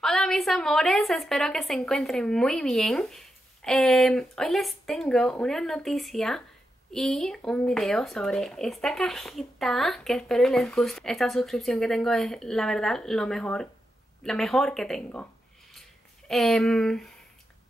Hola mis amores, espero que se encuentren muy bien. Eh, hoy les tengo una noticia y un video sobre esta cajita que espero les guste. Esta suscripción que tengo es la verdad lo mejor, la mejor que tengo. Eh,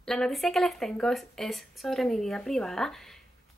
la noticia que les tengo es, es sobre mi vida privada.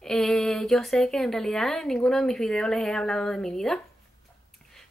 Eh, yo sé que en realidad en ninguno de mis videos les he hablado de mi vida.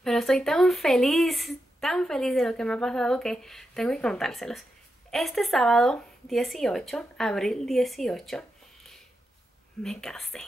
Pero estoy tan feliz, tan feliz de lo que me ha pasado que tengo que contárselos. Este sábado 18, abril 18, me casé.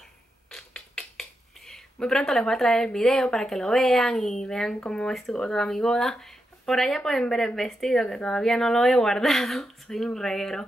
Muy pronto les voy a traer el video para que lo vean y vean cómo estuvo toda mi boda. Por allá pueden ver el vestido que todavía no lo he guardado. Soy un reguero.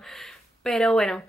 Pero bueno,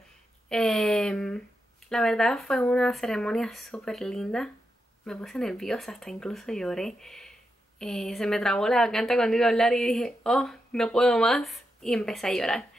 eh, la verdad fue una ceremonia súper linda. Me puse nerviosa, hasta incluso lloré. Eh, se me trabó la garganta cuando iba a hablar y dije, oh, no puedo más. Y empecé a llorar.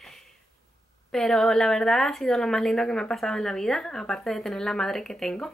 Pero la verdad ha sido lo más lindo que me ha pasado en la vida, aparte de tener la madre que tengo.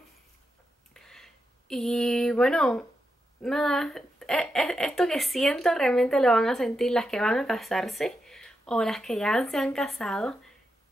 Y bueno, nada, e, e, esto que siento realmente lo van a sentir las que van a casarse o las que ya se han casado.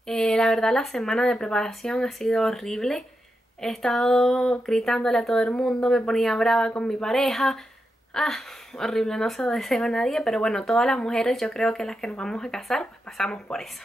Eh, la verdad la semana de preparación ha sido horrible. He estado gritándole a todo el mundo, me ponía brava con mi pareja. Ah, horrible, no se lo deseo a nadie, pero bueno, todas las mujeres, yo creo que las que nos vamos a casar, pues pasamos por eso.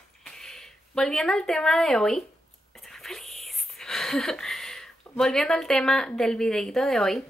Volviendo al tema de hoy, estoy feliz. Volviendo al tema del videito de hoy,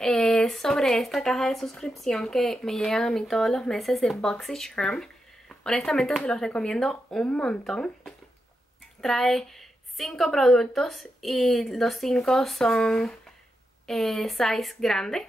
eh, sobre esta caja de suscripción que me llegan a mí todos los meses de Boxy Charm. Honestamente se los recomiendo un montón. Trae 5 productos y los 5 son eh, size grande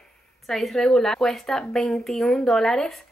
size regular, cuesta 21 dólares,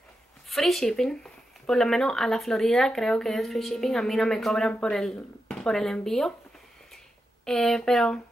free shipping, por lo menos a la Florida creo que es free shipping, a mí no me cobran por el, por el envío, eh, pero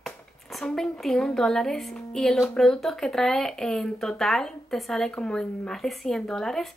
son 21 dólares y en los productos que trae en total te sale como en más de 100 dólares.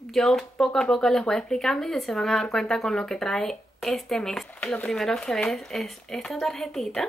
Yo poco a poco les voy explicando y se van a dar cuenta con lo que trae este mes. Lo primero que ves es esta tarjetita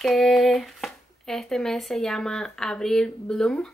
que este mes se llama Abril Bloom.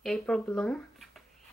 April Bloom.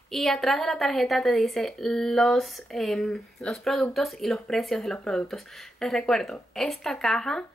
Y atrás de la tarjeta te dice los, em, los productos y los precios de los productos. Les recuerdo, esta caja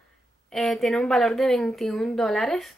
eh, tiene un valor de 21 dólares.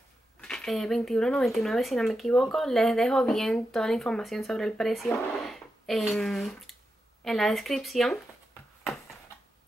Eh, 21.99 si no me equivoco. Les dejo bien toda la información sobre el precio en, en la descripción.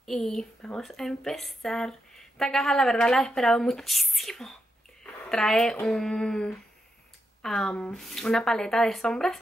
Y vamos a empezar. Esta caja la verdad la he esperado muchísimo trae un, una paleta de sombras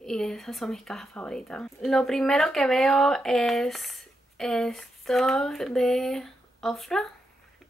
y esas son mis cajas favoritas. Lo primero que veo es esto de Ofra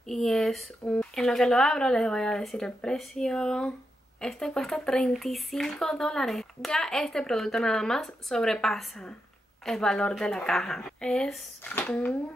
y es un... En lo que lo abro les voy a decir el precio. Este cuesta 35 dólares. Ya este producto nada más sobrepasa el valor de la caja. Es un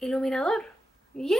iluminador. ¡Yay!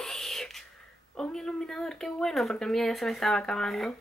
Un iluminador, qué bueno, porque el mío ya se me estaba acabando.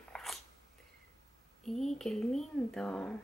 Y qué lindo.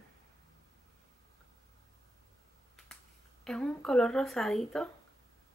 Es un color rosadito.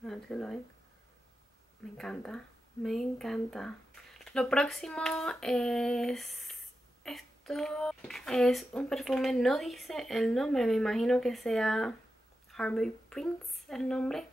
A ver si lo ven. Me encanta, me encanta. Lo próximo es esto. Es un perfume, no dice el nombre, me imagino que sea Harvey Prince el nombre.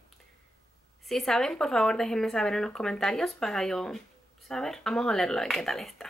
Si saben, por favor déjenme saber en los comentarios para yo saber. Vamos a olerlo a ver qué tal está.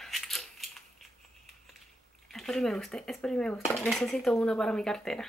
Espero y me guste, espero y me guste. Necesito uno para mi cartera.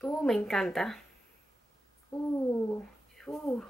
Uh, me encanta. Uh, uh.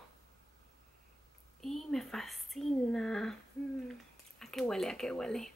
Y me fascina. Mm, ¿A qué huele? ¿A qué huele?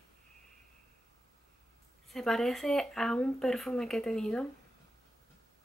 Se parece a un perfume que he tenido.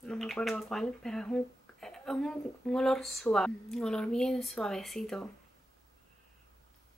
No me acuerdo cuál, pero es un es un, olor suave, un olor bien suavecito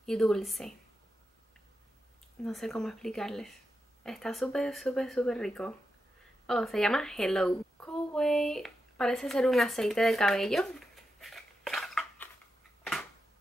y dulce. No sé cómo explicarles. Está súper, súper, súper rico. Oh, se llama Hello. Cool Way parece ser un aceite de cabello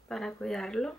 para cuidarlo.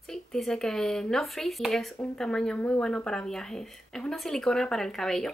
Sí, dice que no freeze y es un tamaño muy bueno para viajes. Es una silicona para el cabello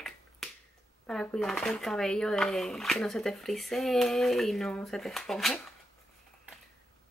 para cuidarte el cabello de que no se te frise y no se te esponje.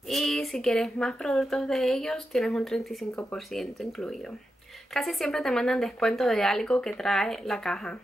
Y si quieres más productos de ellos, tienes un 35% incluido. Casi siempre te mandan descuento de algo que trae la caja.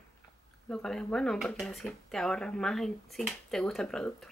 Lo cual es bueno porque así te ahorras más si te gusta el producto.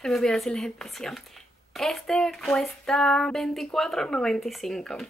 Se me olvidó decirles el precio. Este cuesta $24.95.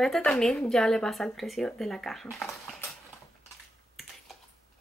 este también ya le pasa el precio de la caja.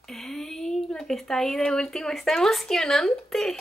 ¡Ey! Lo que está ahí de último está emocionante.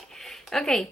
Ok,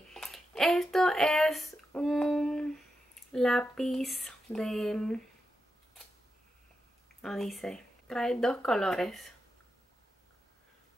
esto es un lápiz de... No dice. Trae dos colores.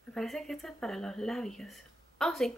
Me parece que esto es para los labios. Oh, sí.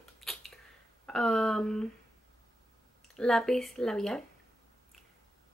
Um, lápiz labial.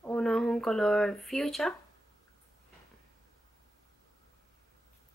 Uno es un color fuchsia.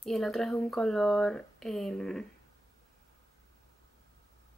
Y el otro es un color... Em,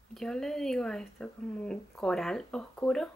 yo le digo a esto como un coral oscuro.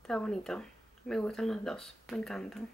Está bonito. Me gustan los dos. Me encantan.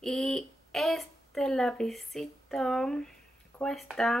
Y este lapicito cuesta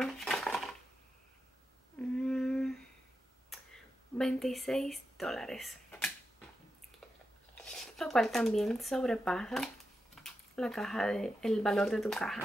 26 mm, dólares. Lo cual también sobrepasa la caja de el valor de tu caja.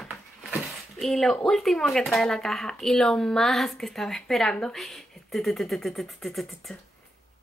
Y lo último que trae la caja y lo más que estaba esperando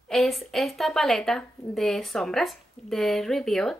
es esta paleta de sombras de Revealed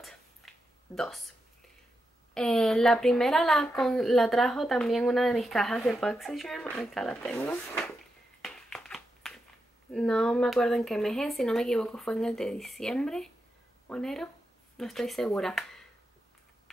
2. Eh, la primera la, la trajo también una de mis cajas de Boxygerm, acá la tengo. No me acuerdo en qué mes es, si no me equivoco fue en el de diciembre o enero, no estoy segura.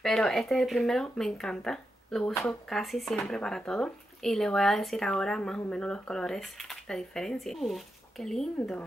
Pero este es el primero, me encanta, lo uso casi siempre para todo. Y le voy a decir ahora más o menos los colores, la diferencia. Uh, ¡Qué lindo!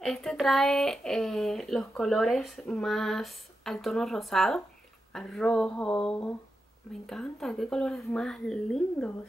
Este trae eh, los colores más al tono rosado, al rojo. Me encanta, qué colores más lindos.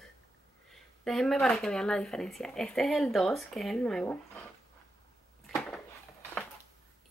Déjenme para que vean la diferencia. Este es el 2, que es el nuevo.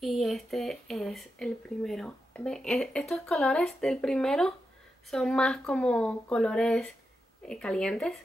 Y este es el primero. E, estos colores del primero son más como colores eh, calientes,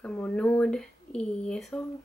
como nude y eso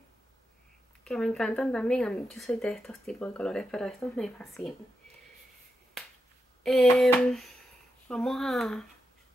que me encantan también. Yo soy de estos tipos de colores, pero estos me fascinan. Em, vamos a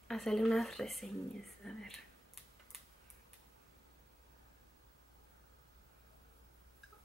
hacerle unas reseñas, a ver.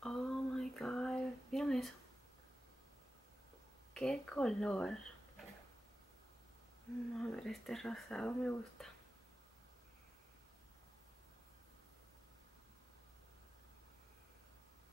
Oh my god, ¿vieron eso? ¿Qué color? Vamos a ver, este rosado me gusta.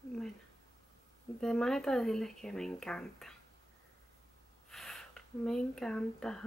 Bueno, de decirles que me encanta. Me encanta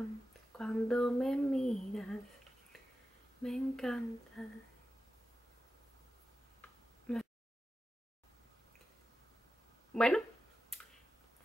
cuando me miras. Me encanta. Bueno,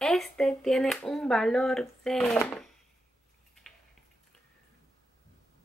este tiene un valor de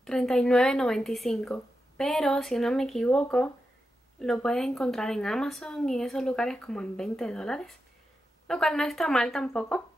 39.95. Pero si no me equivoco, lo puedes encontrar en Amazon y en esos lugares como en 20 dólares. Lo cual no está mal tampoco.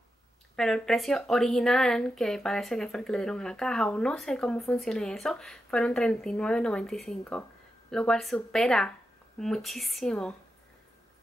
Pero el precio original, que parece que fue el que le dieron a la caja, o no sé cómo funciona eso, fueron $39.95. Lo cual supera muchísimo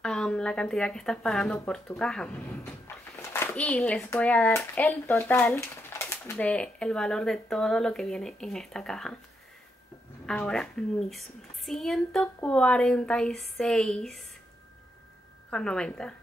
um, la cantidad que estás pagando por tu caja. Y les voy a dar el total del el valor de todo lo que viene en esta caja ahora mismo. 146,90.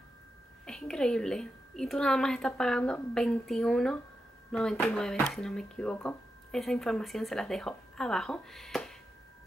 Es increíble. Y tú nada más estás pagando 21,99 si no me equivoco. Esa información se las dejo abajo.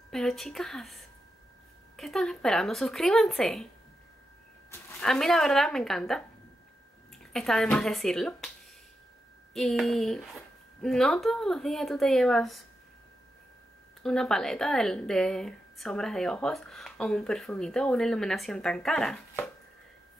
Pero chicas, ¿qué están esperando? Suscríbanse. A mí la verdad me encanta. Está de más decirlo. Y no todos los días tú te llevas una paleta de, sombras de ojos o un perfumito o una iluminación tan cara.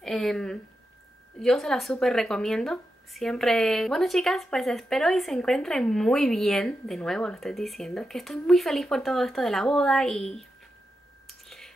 Em, yo se la súper recomiendo. Siempre... Bueno chicas, pues espero y se encuentren muy bien. De nuevo lo estoy diciendo. Es que estoy muy feliz por todo esto de la boda y...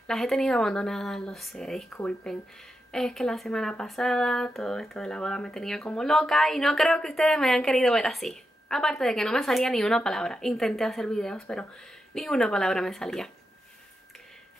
Las he tenido abandonadas, lo sé, disculpen. Es que la semana pasada todo esto de la boda me tenía como loca y no creo que ustedes me hayan querido ver así. Aparte de que no me salía ni una palabra. Intenté hacer videos, pero ni una palabra me salía.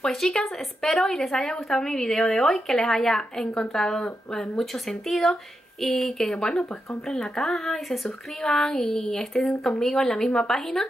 Pues chicas, espero y les haya gustado mi video de hoy, que les haya encontrado eh, mucho sentido y que bueno, pues compren la caja y se suscriban y estén conmigo en la misma página.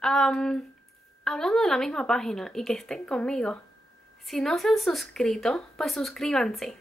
hablando de la misma página y que estén conmigo, si no se han suscrito, pues suscríbanse.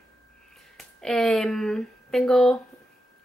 Em, tengo,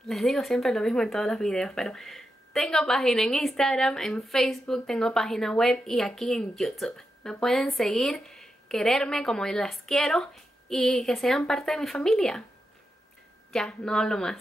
les digo siempre lo mismo en todos los videos, pero tengo página en Instagram, en Facebook, tengo página web y aquí en YouTube. Me pueden seguir, quererme como yo las quiero y que sean parte de mi familia. Ya, no hablo más.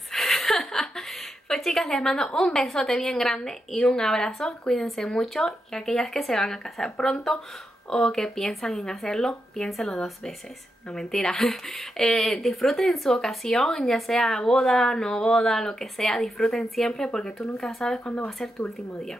pues chicas, les mando un besote bien grande y un abrazo. Cuídense mucho y aquellas que se van a casar pronto o que piensan en hacerlo, piénsenlo dos veces. No mentira. Eh, disfruten su ocasión, ya sea boda, no boda, lo que sea. Disfruten siempre porque tú nunca sabes cuándo va a ser tu último día.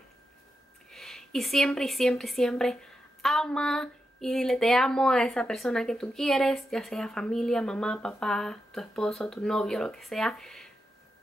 Y siempre, y siempre, siempre ama y dile te amo a esa persona que tú quieres, ya sea familia, mamá, papá, tu esposo, tu novio, lo que sea.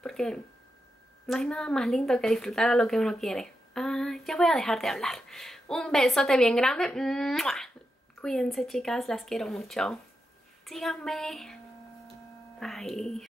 Porque no hay nada más lindo que disfrutar a lo que uno quiere. Ah, ya voy a dejar de hablar. Un besote bien grande. Cuídense chicas, las quiero mucho. Síganme. Bye.